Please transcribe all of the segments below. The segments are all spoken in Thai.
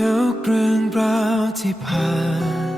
ทุกเรื่องราวที่ผ่าน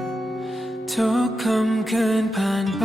ทุกคำคืนผ่านไป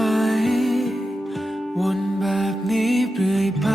วนแบบนี้เรื่อยไป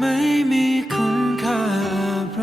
ไม่มีคุณค่าอะไร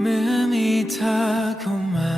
เมื่อมีเธอเข้ามา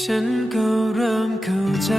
ฉันก็เริ่มเข้าใจ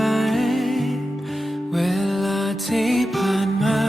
เวลาที่ผ่านมา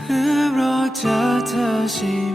เพื่อรอเจอเธอใช่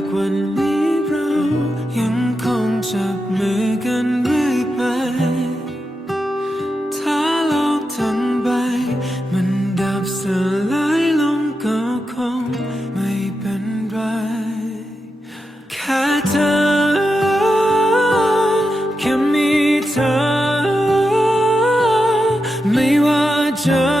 ว่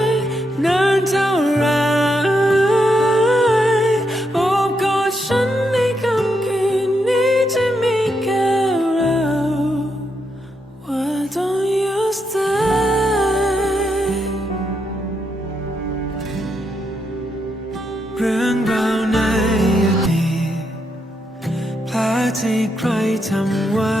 ที่ใครทำไว้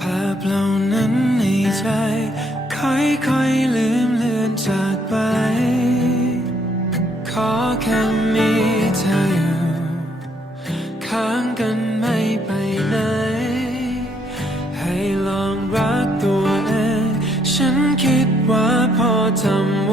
ภาพเหล่านั้นในใจ ค่อยๆลืมเลือนจากไป ขอแค่มีเธออยู่ค้างกันไม่ไปไหน ให้ลองรักตัวเอง ฉันคิดว่าพอทำ